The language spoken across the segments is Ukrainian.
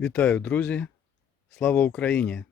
Вітаю, друзі! Слава Україні!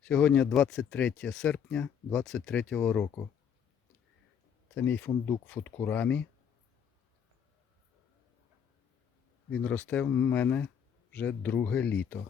Сьогодні 23 серпня 23 року. Це мій фундук футкурамі. Він росте в мене вже друге літо.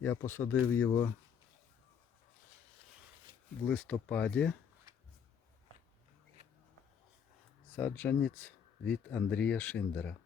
Я посадив його в листопаді. Саджанець від Андрія Шиндера.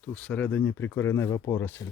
Тут всередині прикоренева поросль.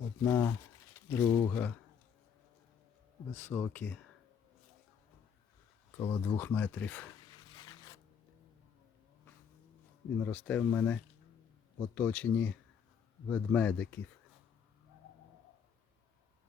Одна, друга, високі, коло двох метрів. Він росте в мене в оточенні ведмедиків.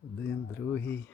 Один, другий.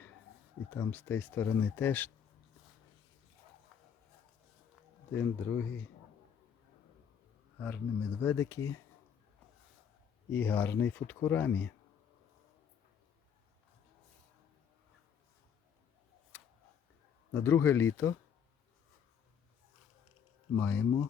І там з тієї сторони теж. Один, другий. Гарні медведики. І гарний футкурамі. На друге літо маємо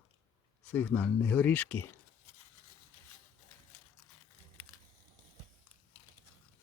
сигнальні горішки.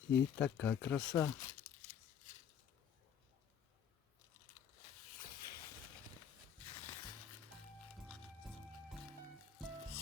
І така краса.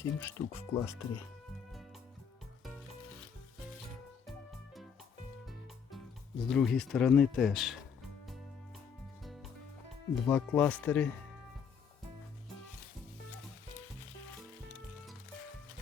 Сім штук в кластері. З другої сторони теж. Два кластери.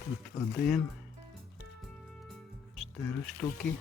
Тут один. Чотири штуки.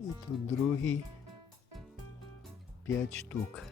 І тут другий. П'ять штук.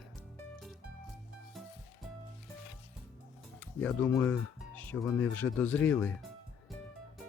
Я думаю, що вони вже дозріли.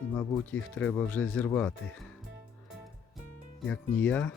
І, мабуть, їх треба вже зірвати. Як не я,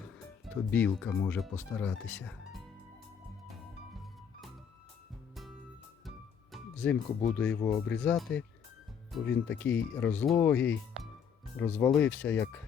то білка може постаратися. Взимку буду його обрізати, бо він такий розлогий, розвалився як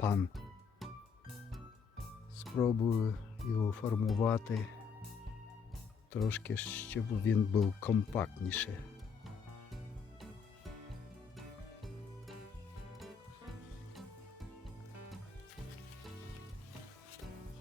пан. Спробую його формувати трошки, щоб він був компактніше.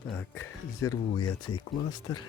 Так, зірву я цей кластер.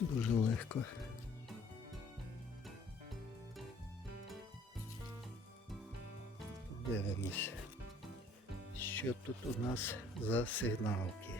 Дуже легко. Дивимось, що тут у нас за сигналки.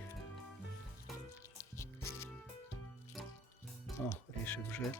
О, вже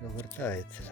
провертається.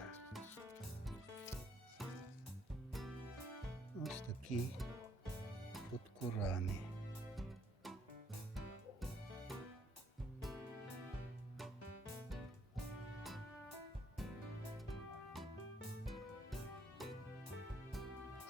Ось такий футкурамі.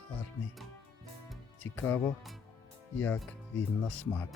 Гарний. Цікаво, як він на смак.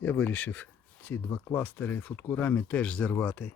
Я вирішив ці два кластери футкурамі теж зірвати.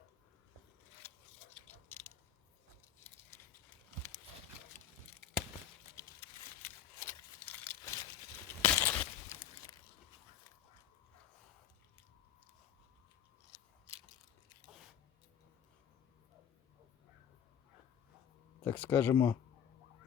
Так скажемо,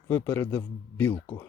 випередив білку.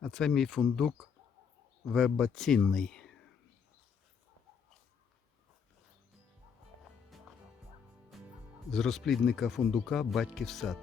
А це мій фундук вебацінний. З розплідника фундука батьків сад.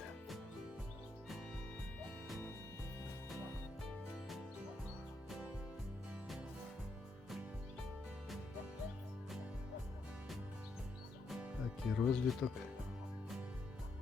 Так і розвиток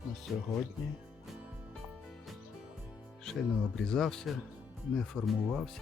на сьогодні. Ще не обрізався, не формувався.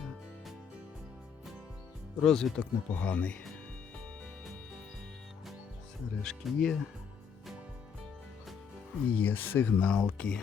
Розвиток непоганий. Сережки є. І є сигналки.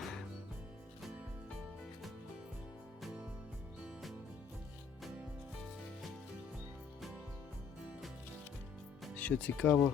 Що цікаво,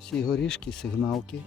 всі горішки, сигналки,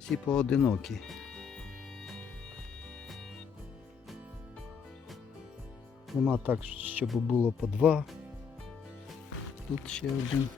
всі поодинокі. Нема так, щоб було по два. Тут ще один.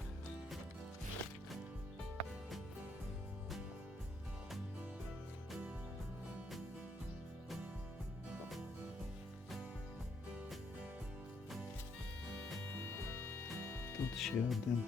Тут ще один.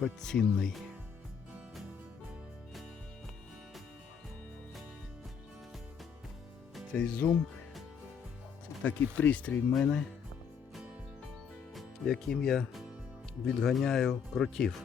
Вибоцінний. Цей зум це такий пристрій в мене, яким я відганяю кротів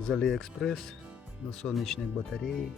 з Аліекспрес на сонячній батареї.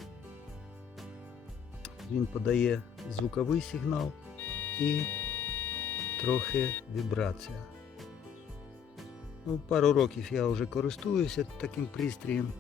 Він подає звуковий сигнал і трохи вібрація. Ну, пару років я вже користуюся таким пристроєм.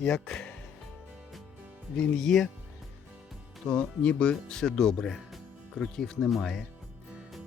Як він є, то ніби все добре, крутів немає.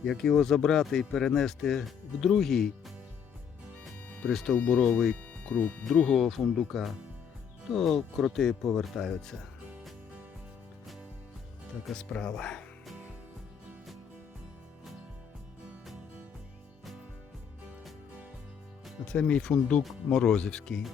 Як його забрати і перенести в другий пристовбуровий круг другого фундука, то кроти повертаються. Така справа. Це мій фундук Морозівський.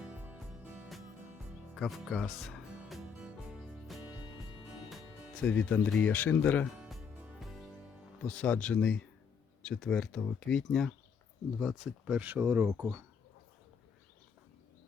Кавказ. Це від Андрія Шиндера. Посаджений 4 квітня 2021 року.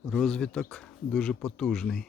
Розвиток дуже потужний.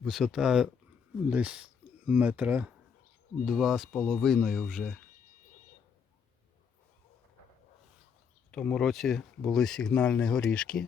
Висота десь метра два з половиною вже. В тому році були сигнальні горішки.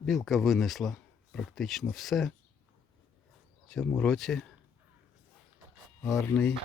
Білка винесла практично все. В цьому році гарний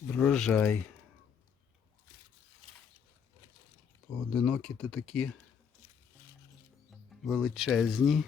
врожай. Поодинокі то такі величезні.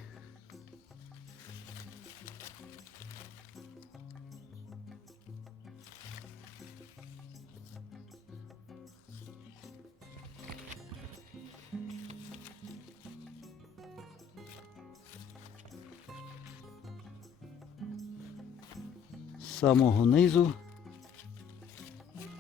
Самого низу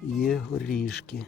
є горішки.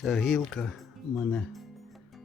Ця гілка в мене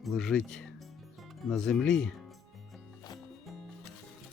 лежить на землі.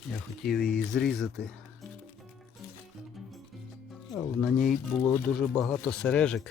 Я хотів її зрізати. На ній було дуже багато сережок.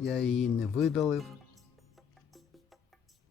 Я її не видалив.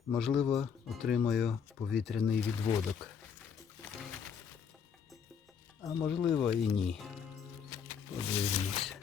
Можливо, отримаю повітряний відводок. Можливо і ні. Подивимось.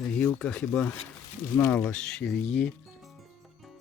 Гілка хіба знала, що її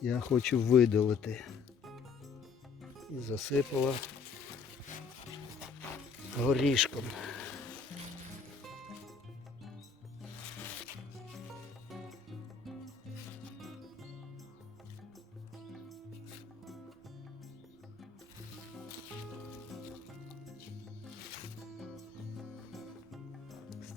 я хочу видалити. І засипала горішком.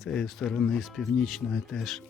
Цієї сторони, з північної теж.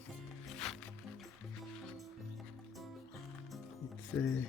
І Це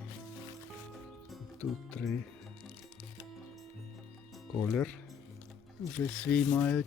тут три колір вже свій мають.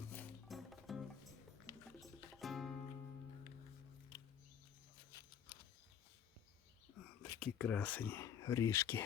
Такі красені горішки.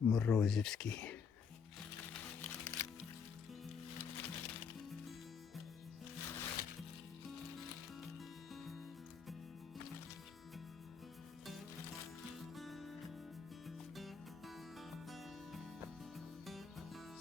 Морозівський.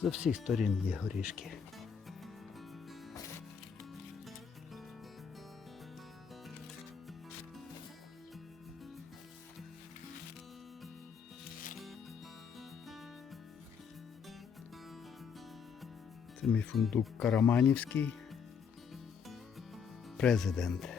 З всіх сторін є горішки. Це мій фундук Караманівський. Президент.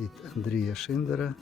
Від Андрія Шиндера.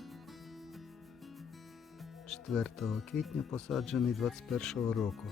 4 квітня посаджений 21 року.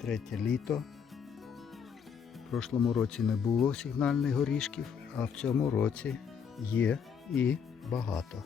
Третє літо. В прошлому році не було сигнальних горішків, а в цьому році є і багато.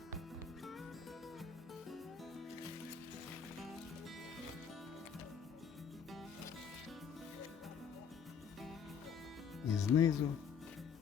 І знизу,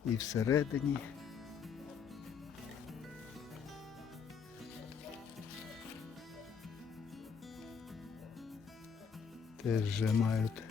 і всередині. Теж вже мають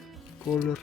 колір.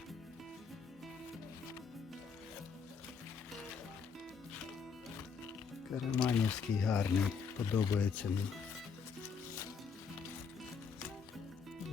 Караманівський гарний, подобається мені.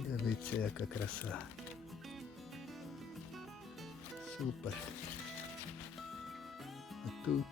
Дивіться, яка краса. Супер. Тут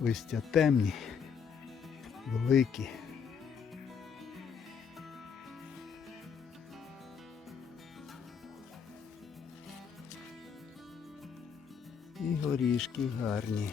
листя темні, великі. І горішки гарні.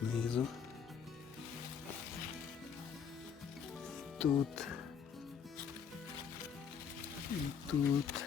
Знизу. Тут. І тут.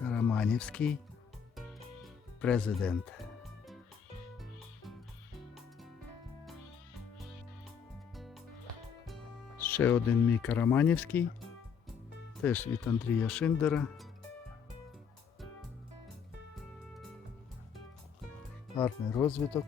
Романівський президент. Ще один мій Караманівський, теж від Андрія Шиндера. Гарний розвиток.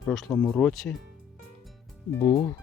В прошлому році був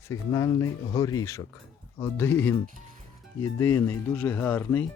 сигнальний горішок. Один, єдиний, дуже гарний,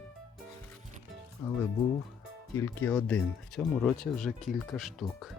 але був тільки один. В цьому році вже кілька штук.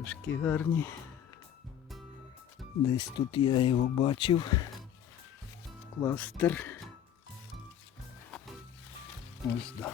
Решки гарні. Десь тут я його бачив. Кластер. Ось да.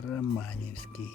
Романівський.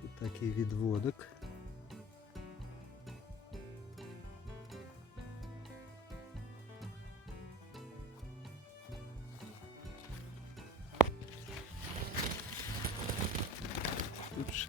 Тут такий відводок.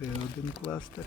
Ще один кластер.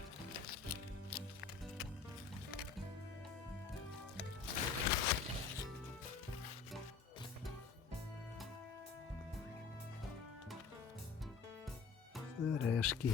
Сережки.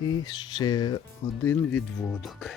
І ще один відводок.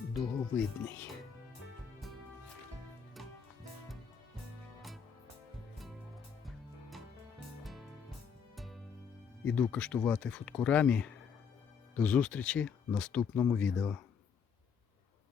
Дуговидний. Іду куштувати фудкурамі. До зустрічі в наступному відео.